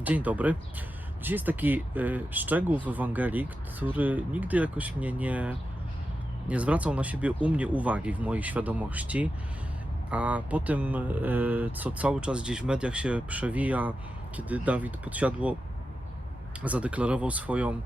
Dzień dobry. Dzisiaj jest taki y, szczegół w Ewangelii, który nigdy jakoś mnie nie, nie zwracał na siebie u mnie uwagi w mojej świadomości, a po tym, y, co cały czas gdzieś w mediach się przewija, kiedy Dawid podsiadło zadeklarował swoją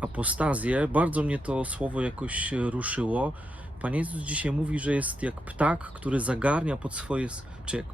apostazję, bardzo mnie to słowo jakoś ruszyło. Pan Jezus dzisiaj mówi, że jest jak ptak, który zagarnia pod swoje, czy, jak,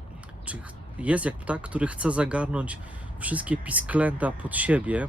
czy jest jak ptak, który chce zagarnąć wszystkie pisklęta pod siebie,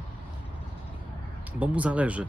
bo mu zależy.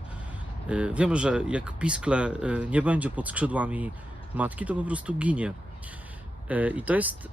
Y, Wiemy, że jak piskle y, nie będzie pod skrzydłami matki, to po prostu ginie. Y, I to jest,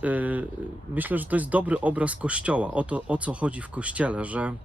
myślę, że to jest dobry obraz Kościoła, o to, o co chodzi w Kościele, że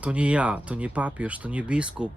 to nie ja, to nie papież, to nie biskup,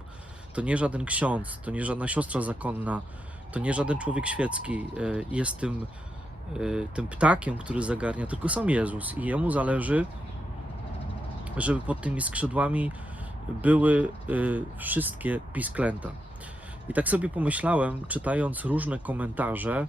to nie żaden ksiądz, to nie żadna siostra zakonna, to nie żaden człowiek świecki jest tym, tym ptakiem, który zagarnia, tylko sam Jezus. I jemu zależy, żeby pod tymi skrzydłami były y, wszystkie pisklęta. I tak sobie pomyślałem, czytając różne komentarze y,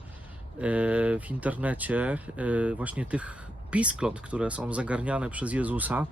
w internecie, y, właśnie tych piskląt, które są zagarniane przez Jezusa,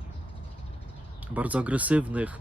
bardzo agresywnych,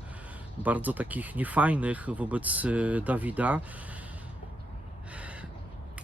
bardzo takich niefajnych wobec Dawida,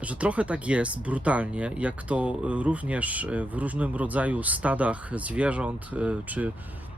że trochę tak jest brutalnie, jak to również w różnym rodzaju stadach zwierząt, czy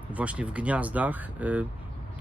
właśnie w gniazdach, y,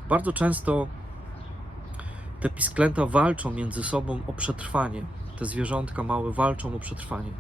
bardzo często te pisklęta walczą między sobą o przetrwanie. Te zwierzątka małe walczą o przetrwanie.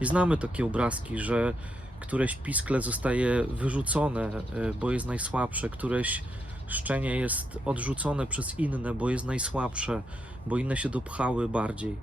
I znamy takie obrazki, że któreś piskle zostaje wyrzucone, y, bo jest najsłabsze, któreś szczenie jest odrzucone przez inne, bo jest najsłabsze, bo inne się dopchały bardziej.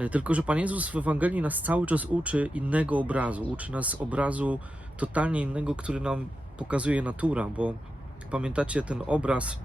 Y, Tylko, że Pan Jezus w Ewangelii nas cały czas uczy innego obrazu, uczy nas obrazu totalnie innego, który nam pokazuje natura, bo pamiętacie ten obraz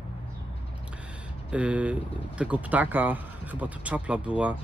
y, tego ptaka, chyba to czapla była,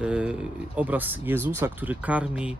y, obraz Jezusa, który karmi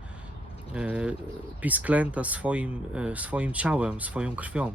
y, pisklęta swoim, swoim ciałem, swoją krwią.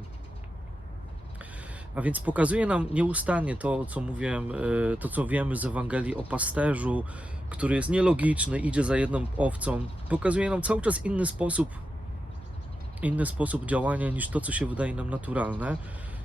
A więc pokazuje nam nieustannie to, co mówiłem, to co wiemy z Ewangelii o pasterzu, który jest nielogiczny, idzie za jedną owcą. Pokazuje nam cały czas inny sposób, inny sposób działania niż to, co się wydaje nam naturalne.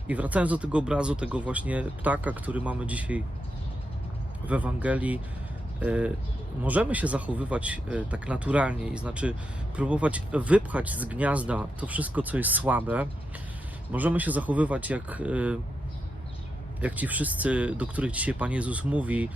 I wracając do tego obrazu, tego właśnie ptaka, który mamy dzisiaj w Ewangelii, y, możemy się zachowywać y, tak naturalnie, i znaczy próbować wypchać z gniazda to wszystko, co jest słabe. Możemy się zachowywać jak, y, jak ci wszyscy, do których dzisiaj Pan Jezus mówi,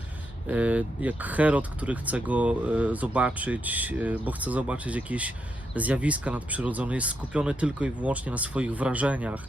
jak Herod, który chce go zobaczyć, bo chce zobaczyć jakieś zjawiska nadprzyrodzone, jest skupiony tylko i wyłącznie na swoich wrażeniach.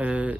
Y,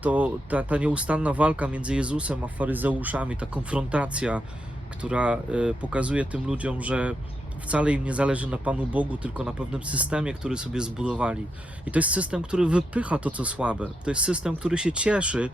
To ta, ta nieustanna walka między Jezusem a faryzeuszami, ta konfrontacja, która y, pokazuje tym ludziom, że wcale im nie zależy na Panu Bogu, tylko na pewnym systemie, który sobie zbudowali. I to jest system, który wypycha to, co słabe. To jest system, który się cieszy,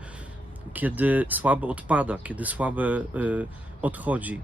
kiedy słabe odpada, kiedy słabe y, odchodzi.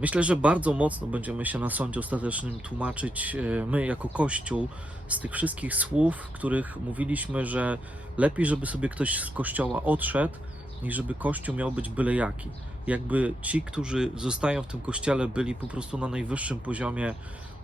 Myślę, że bardzo mocno będziemy się na sądzie ostatecznym tłumaczyć y, my jako Kościół z tych wszystkich słów, których mówiliśmy, że lepiej, żeby sobie ktoś z Kościoła odszedł, niż żeby Kościół miał być byle jaki. Jakby ci, którzy zostają w tym Kościele, byli po prostu na najwyższym poziomie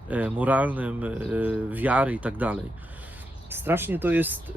e, moralnym, e, wiary i tak dalej. Strasznie to jest e,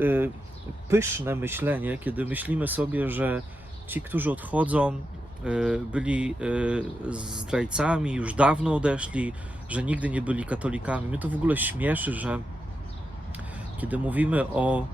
pyszne myślenie, kiedy myślimy sobie, że ci, którzy odchodzą, e, byli e, zdrajcami, już dawno odeszli, że nigdy nie byli katolikami. Mnie to w ogóle śmieszy, że kiedy mówimy o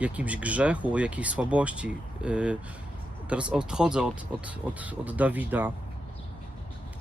jakimś grzechu, o jakiejś słabości, y, teraz odchodzę od, od, od, od Dawida,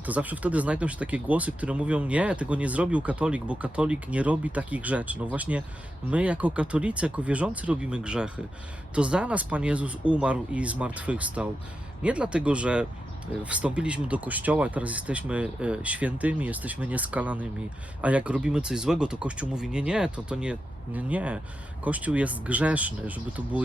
to zawsze wtedy znajdą się takie głosy, które mówią: Nie, tego nie zrobił katolik, bo katolik nie robi takich rzeczy. No właśnie, my jako katolicy, jako wierzący robimy grzechy. To za nas Pan Jezus umarł i zmartwychwstał. Nie dlatego, że y, wstąpiliśmy do kościoła i teraz jesteśmy y, świętymi, jesteśmy nieskalanymi, a jak robimy coś złego, to Kościół mówi: Nie, nie, to, to nie, nie, nie. Kościół jest grzeszny, żeby to było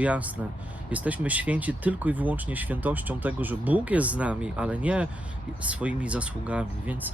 jasne. Jesteśmy święci tylko i wyłącznie świętością tego, że Bóg jest z nami, ale nie swoimi zasługami. Więc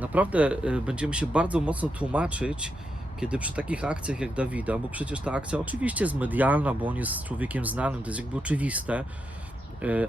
naprawdę y, będziemy się bardzo mocno tłumaczyć, kiedy przy takich akcjach jak Dawida, bo przecież ta akcja oczywiście jest medialna, bo on jest człowiekiem znanym, to jest jakby oczywiste,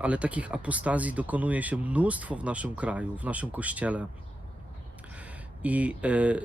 ale takich apostazji dokonuje się mnóstwo w naszym kraju, w naszym kościele. i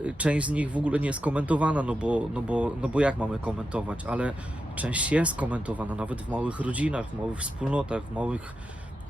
e, część z nich w ogóle nie jest komentowana, no bo, no, bo, no bo jak mamy komentować, ale część jest komentowana, nawet w małych rodzinach, w małych wspólnotach, w małych,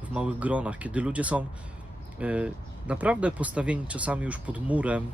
w małych gronach, kiedy ludzie są e, naprawdę postawieni czasami już pod murem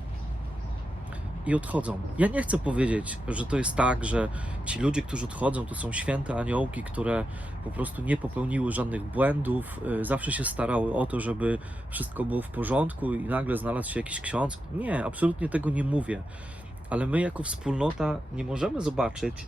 i odchodzą. Ja nie chcę powiedzieć, że to jest tak, że ci ludzie, którzy odchodzą, to są święte aniołki, które po prostu nie popełniły żadnych błędów, y, zawsze się starały o to, żeby wszystko było w porządku i nagle znalazł się jakiś ksiądz. Nie, absolutnie tego nie mówię. Ale my jako wspólnota nie możemy zobaczyć,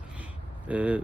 y,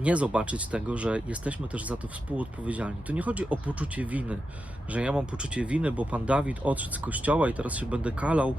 nie zobaczyć tego, że jesteśmy też za to współodpowiedzialni. Tu nie chodzi o poczucie winy, że ja mam poczucie winy, bo pan Dawid odszedł z kościoła i teraz się będę kalał,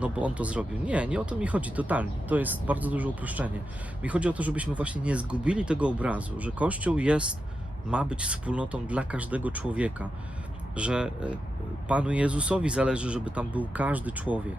no bo on to zrobił. Nie, nie o to mi chodzi totalnie. To jest bardzo duże uproszczenie. Mi chodzi o to, żebyśmy właśnie nie zgubili tego obrazu, że Kościół jest, ma być wspólnotą dla każdego człowieka, że e, Panu Jezusowi zależy, żeby tam był każdy człowiek.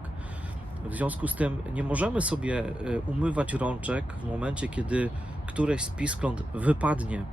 W związku z tym nie możemy sobie e, umywać rączek w momencie, kiedy któreś z piskląt wypadnie.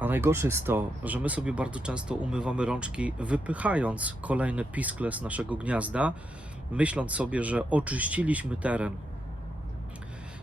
A najgorsze jest to, że my sobie bardzo często umywamy rączki, wypychając kolejne piskle z naszego gniazda, myśląc sobie, że oczyściliśmy teren.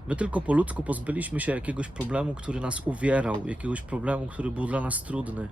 My tylko po ludzku pozbyliśmy się jakiegoś problemu, który nas uwierał, jakiegoś problemu, który był dla nas trudny,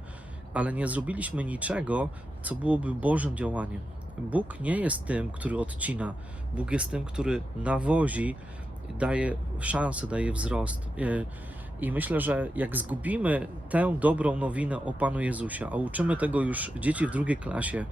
ale nie zrobiliśmy niczego, co byłoby Bożym działaniem. Bóg nie jest tym, który odcina. Bóg jest tym, który nawozi, daje szansę, daje wzrost. E, I myślę, że jak zgubimy tę dobrą nowinę o Panu Jezusie, a uczymy tego już dzieci w drugiej klasie,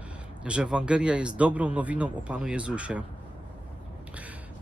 że Ewangelia jest dobrą nowiną o Panu Jezusie,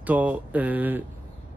to, yy,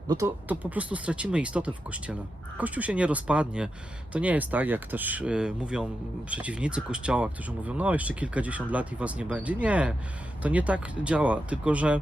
no to, to po prostu stracimy istotę w Kościele. Kościół się nie rozpadnie. To nie jest tak, jak też yy, mówią przeciwnicy Kościoła, którzy mówią, no jeszcze kilkadziesiąt lat i was nie będzie. Nie, to nie tak działa, tylko że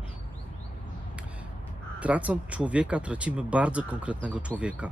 tracąc człowieka, tracimy bardzo konkretnego człowieka.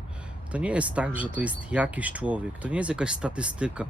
To nie jest tak, że to jest jakiś człowiek, to nie jest jakaś statystyka,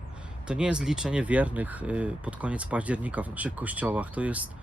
to nie jest liczenie wiernych y, pod koniec października w naszych kościołach. To jest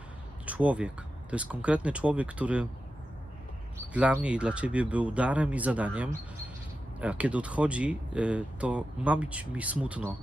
człowiek. To jest konkretny człowiek, który dla mnie i dla ciebie był darem i zadaniem. A kiedy odchodzi, y, to ma być mi smutno.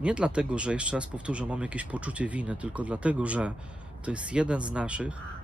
Nie dlatego, że jeszcze raz powtórzę, mam jakieś poczucie winy, tylko dlatego, że to jest jeden z naszych,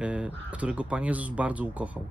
y, którego Pan Jezus bardzo ukochał.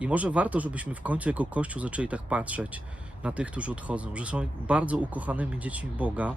I może warto, żebyśmy w końcu jako Kościół zaczęli tak patrzeć na tych, którzy odchodzą, że są bardzo ukochanymi dziećmi Boga.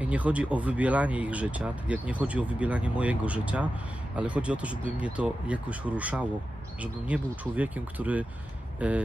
I nie chodzi o wybielanie ich życia, tak jak nie chodzi o wybielanie mojego życia, ale chodzi o to, żeby mnie to jakoś ruszało, żebym nie był człowiekiem, który e,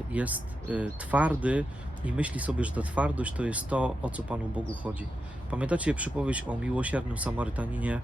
jest e, twardy i myśli sobie, że ta twardość to jest to, o co Panu Bogu chodzi. Pamiętacie przypowieść o miłosiernym Samarytaninie?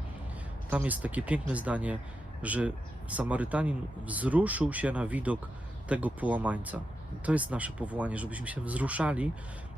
Tam jest takie piękne zdanie, że Samarytanin wzruszył się na widok tego połamańca. To jest nasze powołanie, żebyśmy się wzruszali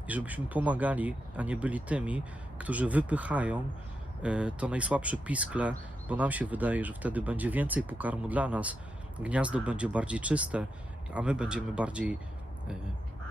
i żebyśmy pomagali, a nie byli tymi, którzy wypychają e, to najsłabsze piskle, bo nam się wydaje, że wtedy będzie więcej pokarmu dla nas, gniazdo będzie bardziej czyste, a my będziemy bardziej,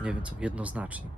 e, nie wiem co, jednoznaczni.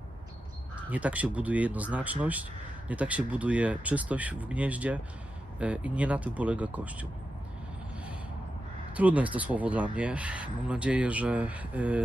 Nie tak się buduje jednoznaczność, nie tak się buduje czystość w gnieździe e, i nie na tym polega Kościół. Trudne jest to słowo dla mnie. Mam nadzieję, że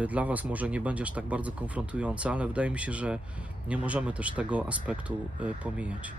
y, dla Was może nie będzie aż tak bardzo konfrontujące, ale wydaje mi się, że nie możemy też tego aspektu pomijać.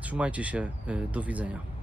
Trzymajcie się, do widzenia.